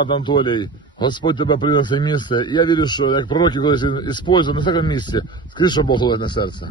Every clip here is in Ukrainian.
Анатолій, Господь тебе прийде це місце. Я вірю, що як пророки колись він на такому місці, скажи, що Бог на серце.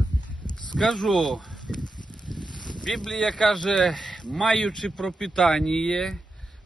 Скажу, Біблія каже, маючи пропитання,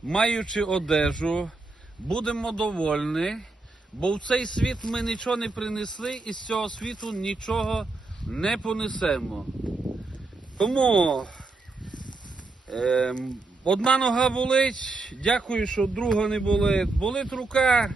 маючи одежу, будемо довольні, бо в цей світ ми нічого не принесли і з цього світу нічого не понесемо. Тому ем, одна нога болить, дякую, що друга не болить. Болить рука,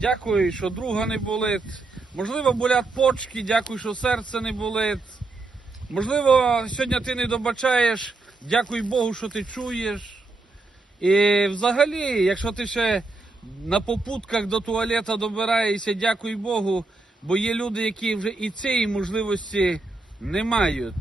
дякую, що друга не болить. Можливо, болять почки, дякую, що серце не болить. Можливо, сьогодні ти не добачаєш, дякуй Богу, що ти чуєш. І взагалі, якщо ти ще на попутках до туалета добираєшся, дякуй Богу, бо є люди, які вже і цієї можливості не мають.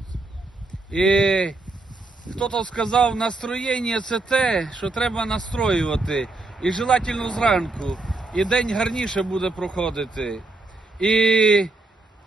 І хто-то сказав, настроєння це те, що треба настроювати. І желательно зранку. І день гарніше буде проходити. І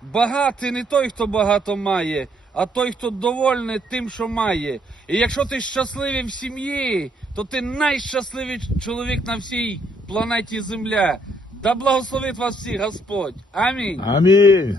багатий не той, хто багато має, а той, хто довольний тим, що має. І якщо ти щасливий в сім'ї, то ти найщасливий чоловік на всій планеті Земля. Да благословить вас всіх Господь. Амінь. Амінь.